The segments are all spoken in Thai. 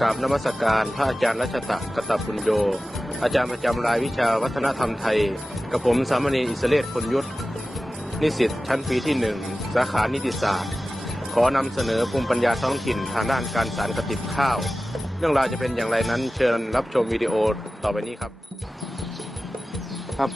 กราบนมัสการพระอาจารย์รัชตะกตปุญโย อาจารย์ประจำรายวิชาวัฒนธรรมไทย กับผมสามเณรอิสเลศพลยุทธนิสิตชั้นปีที่หนึ่งสาขานิติศาสตร์ ขอนำเสนอภูมิปัญญาท้องถิ่นทางด้านการสารกระติบข้าว เรื่องราวจะเป็นอย่างไรนั้นเชิญรับชมวิดีโอต่อไปนี้ครับ ครับ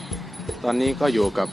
ตอนนี้ก็อยู่กับ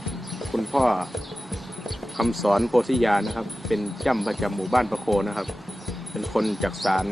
คุณพ่อคำสอนโพธิยานะครับ เป็นจ้ำประจำหมู่บ้านประโคนะครับ เป็นคนจากสาร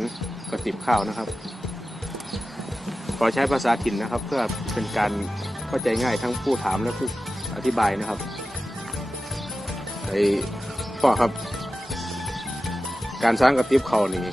กระติบข้าวนะครับ ขอใช้ภาษาถิ่นนะครับ เพื่อเป็นการเข้าใจง่ายทั้งผู้ถามและผู้อธิบายนะครับไอ้พ่อครับ การสร้างกระติบข้าวนี่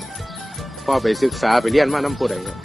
พ่อไปศึกษาไปเรียนมาน้ำผู้ใดครับ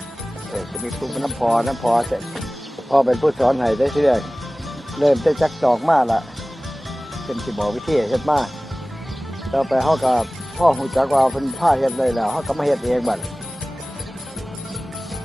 เออจะมีครูเป็นน้ำพอน้ำพอแต่พ่อเป็นผู้สอนให้ได้เรื่อยเริ่มได้จักจอกมากละเป็นที่บอกวิธีเฮ็ดมาต่อไปเขากับพ่อหูจักว่าเป็นผ้าเฮ็ดเลยแล้วเขาก็มาเฮ็ดเองบัด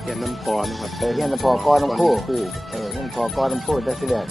เรียนน้ำพอนะครับเออเฮ็ดน้ำพอก้อนน้ำคู่คู่เออเฮ็ดน้ำพอก้อนน้ำคู่ได้เรื่อย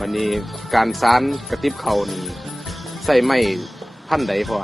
วันนี้การสารกระติบข้าวนี่ใส่ไม้พันธุ์ใดพอ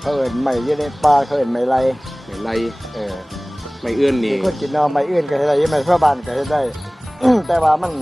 เขาเอิ้นไม่อยืดในป่าเขาเอิ้นไม่ไรไม่ไรเออไม่เอื้อนมีนี่คนกินเอาไม่อื่นก็เฮ็ดได้ไม่พระบานก็เฮ็ดได้แต่ว่ามัน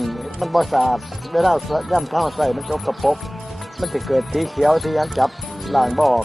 มันบ่สะอาดเวลาย่ำเท้าใส่มันจกกระปรกมันจะเกิดสีเขียวที่ยันจับล้างบ่ออก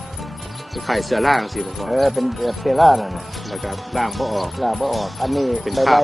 ไข่เสือล่างสิพอเออเป็นเออเซล่านั่นน่ะแล้วก็ล่างพ่อออกล้างบ่ออก อันนี้เป็นไม่คราไรบ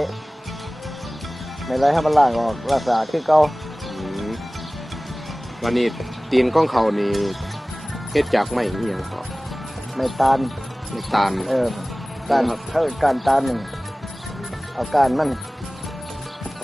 ไม่ไรให้มันล้างออกรักษาคือเก่าอืมวันนี้ตีนก้องเขานี่เฮ็ดจากไม้อหย่างพอไม่ตาลไม่ตาล เออการครับเขาเอิ้นการตาลหนึ่งเอาการมัน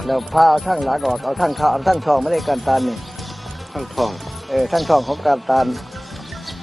แล้วพาเอาทั้งหลังออกเอาทั้งขาเอาทั้งทองไม่ได้การตาลนี่ ข้างทอง เออทั้งทองของการตาล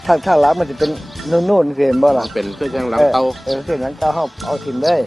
ทั้งทั้งหลังมันจะเป็น นุ่นๆเห็นบ่ล่ะเป็นเพื่อจังหลังเตาเออเส้นหลังเตาเขาเอาถิ่มเลย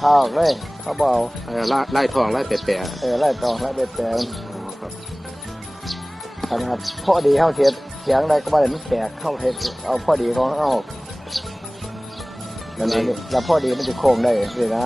พาออกเลยเขาบเอกเออล่าไล่ทองไล่แปะเออไล่ตองไล่เบ็ดแตงๆอ๋อครับนะครับพอดีเข้าเทียดเสียงใดก็บ่ได้มันแตกเข้าเฮ็ดเอาพอดีของเขาออกนั่นเองแล้วพอดีมันจะโค้งได้เลยนะ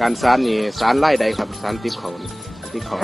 การสารนี่สารไล่ใดครับสารติบเขานี่ติบเขา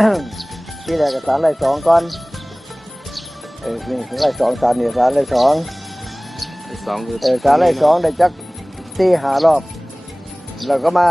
ที่แรกก็สารไล่สองก่อนเออนี่ไล่สองสารนี่สารไล่สองที่ สองคือเออสารไล่สองได้จักสี่หารอบ แล้วก็มา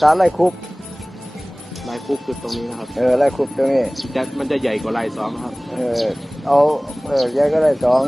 สารไล่คุบลายคุกคือตรงนี้นะครับเออไล่คุบตรงนี้จะมันจะใหญ่กว่าลายสองนะครับเออเอาเออแยกก็ได้สอง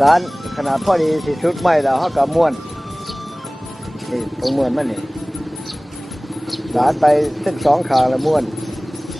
สารขนาดพอดีสิชุดไม่แล้วเขากับม้วนนี่ตรงม้วนมันนี่สารไปเส้นสองขางละม้วน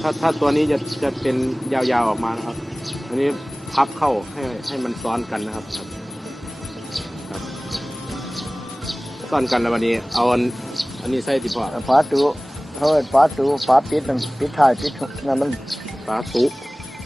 ถ้าถ้าตัวนี้จะจะเป็นยาวๆออกมานะครับ อันนี้พับเข้าให้ให้มันซ้อนกันนะครับครับครับ ซ้อนกันแล้ววันนี้ เอาอันอันนี้ใส่ติพอฝาตูเขาเอิ้นฝาตูฝาปิดนั่นปิดท้ายปิดนั่นมันฝาตุ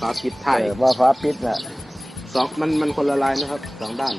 ฝาปิดท้ายเออว่าฝาปิดน่ะสองมันมันคนละลายนะครับสองด้าน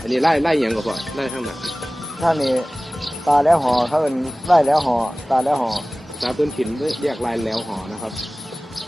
อันนี้ไล่ไล่อย่างก็พอไล่ข้างหน้าถ้านี่ตาแล้วห่อเขาเป็นไล่แล้วห่อตาแล้วห่อสาพื้นถิ่นเรียกลายแล้วห่อนะครับ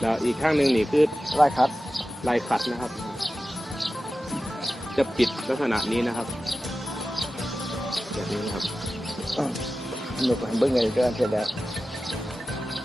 แล้วอีกข้างหนึ่งนี่คือไล่คัดลายขัดนะครับ จะปิดลักษณะนี้นะครับ แบบนี้นะครับหนุกเบิ้งไงก็เสร็จแล้ว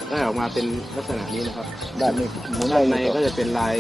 ได้ออกมาเป็นลักษณะนี้นะครับ ด้านนี้หมุนด้านในก็ก็จะเป็นลาย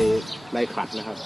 ลายขัดนะครับ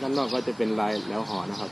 ด้านนอกก็จะเป็นลายแล้วห่อนะครับ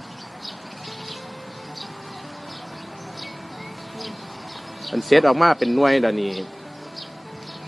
มันเซตออกมาเป็นหน่วยดานี้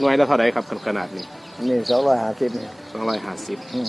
หน่วยละเท่าไหร่ครับขนาดนี้นี่สองร้อยห้าสิบนี่สองร้อยห้าสิบอืม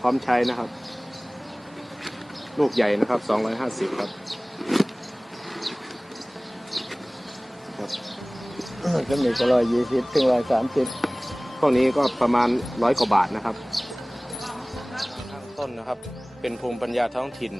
พร้อมใช้นะครับ ลูกใหญ่นะครับสองร้อยห้าสิบครับก็มีก็ร้อยยี่สิบถึงร้อยสามสิบพวกนี้ก็ประมาณร้อยกว่าบาทนะครับข้างต้นนะครับ เป็นภูมิปัญญาท้องถิ่น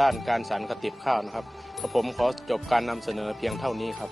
ด้านการสารกระติบข้าวนะครับกระผมขอจบการนำเสนอเพียงเท่านี้ครับ